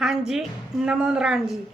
ਹਾਂਜੀ ਨਮੋ ਨਾਰਾਇਣ ਜੀ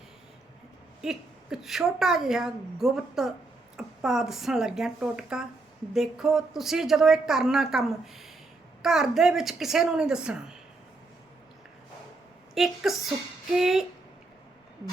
ਇੱਕ ਛੋਟਾ ਜਿਹਾ ਗੁਪਤ ਆਪਾਂ ਦੱਸਣ ਲੱਗਿਆ ਟੋਟਕਾ, ਦੇਖੋ ਤੁਸੀਂ ਜਦੋਂ ਇਹ ਕਰਨਾ ਕੰਮ, ਘਰ ਦੇ ਵਿੱਚ ਕਿਸੇ ਨੂੰ ਨਹੀਂ ਦੱਸਣਾ। ਇੱਕ ਸੁੱਕੀ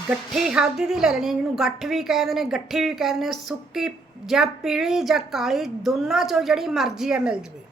ਗੱਠੀ ਹਲਦੀ ਦੀ ਲੈ ਲੈਣੀ, ਜਿਹਨੂੰ ਗੱਠ ਵੀ ਕਹਿੰਦੇ ਨੇ, ਗੱਠੀ ਵੀ ਕਹਿੰਦੇ ਨੇ, ਸੁੱਕੀ ਜਾਂ ਪੀਲੀ ਜਾਂ ਕਾਲੀ, ਦੋਨਾਂ ਚੋਂ ਜਿਹੜੀ ਮਰਜ਼ੀ ਆ ਮਿਲ ਜਵੇ।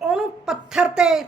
ਉਹਨੂੰ ਪੱਥਰ ਤੇ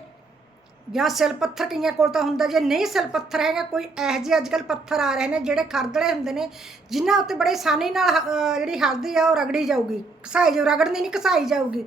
ਜਾਂ ਸਿਲ ਪੱਥਰ ਕਈਆਂ ਕੋਲ ਤਾਂ ਹੁੰਦਾ ਜੇ ਨਹੀਂ ਸਿਲ ਪੱਥਰ ਹੈਗਾ ਕੋਈ ਇਹੋ ਜਿਹੇ ਅੱਜਕੱਲ ਪੱਥਰ ਆ ਰਹੇ ਨੇ ਜਿਹੜੇ ਖਰਦੜੇ ਹੁੰਦੇ ਨੇ ਜਿਨ੍ਹਾਂ ਉੱਤੇ ਬੜੇ ਆਸਾਨੀ ਨਾਲ ਅਹ, ਜਿਹੜੀ ਹਲਦੀ ਆ ਉਹ ਰਗੜੀ ਜਾਊਗੀ ਘਸਾਈ ਜਾਊ ਰਗੜਨੀ ਨਹੀਂ ਘਸਾਈ ਜਾਊਗੀ।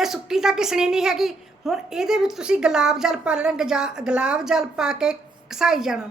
ਇਹ ਸੁੱਕੀ ਤਾਂ ਕਿਸਣੀ ਨਹੀਂ ਹੈਗੀ ਹੁਣ ਇਹਦੇ ਵਿੱਚ ਤੁਸੀਂ ਗੁਲਾਬ ਜਲ ਪਾ ਲੈਣਾ ਗਜਾ- ਗੁਲਾਬ ਜਲ ਪਾ ਕੇ ਘਸਾਈ ਜਾਣਾ।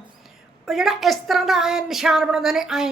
ਉਹ ਜਿਹੜਾ ਇਸ ਤਰ੍ਹਾਂ ਦਾ ਐ ਨਿਸ਼ਾਨ ਬਣਾਉਂਦੇ ਨੇ ਐ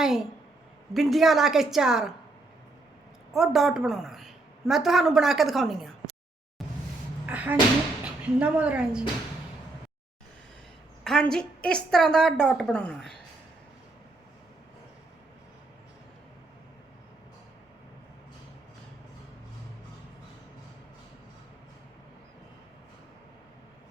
ਐ ਬਿੰਦੀਆਂ ਲਾ ਕੇ ਚਾਰ ਉਹ ਡਾਟ ਬਣਾਉਣਾ। ਮੈਂ ਤੁਹਾਨੂੰ ਬਣਾ ਕੇ ਦਿਖਾਉਣੀ ਆ ਹਾਂਜੀ ਨਮੋ ਨਾਰਾਇਣ ਜੀ। ਹਾਂਜੀ ਇਸ ਤਰ੍ਹਾਂ ਦਾ ਡਾਟ ਬਣਾਉਣਾ।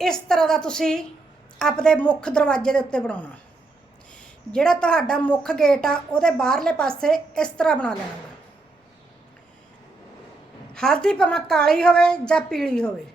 ਇਸ ਤਰ੍ਹਾਂ ਦਾ ਤੁਸੀਂ ਆਪਦੇ ਮੁੱਖ ਦਰਵਾਜ਼ੇ ਦੇ ਉੱਤੇ ਬਣਾਉਣਾ ਜਿਹੜਾ ਤੁਹਾਡਾ ਮੁੱਖ ਗੇਟ ਆ, ਉਹਦੇ ਬਾਹਰਲੇ ਪਾਸੇ ਇਸ ਤਰ੍ਹਾਂ ਬਣਾ ਲੈਣਾ ਵਾ। ਹਲਦੀ ਭਾਵੇਂ ਕਾਲੀ ਹੋਵੇ ਜਾਂ ਪੀਲੀ ਹੋਵੇ